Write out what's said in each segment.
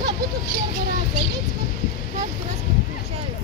как будто в первый раз заедете, вот каждый раз подключаю.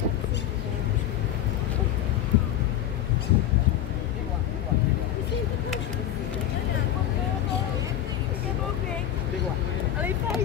Ela faz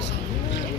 isso.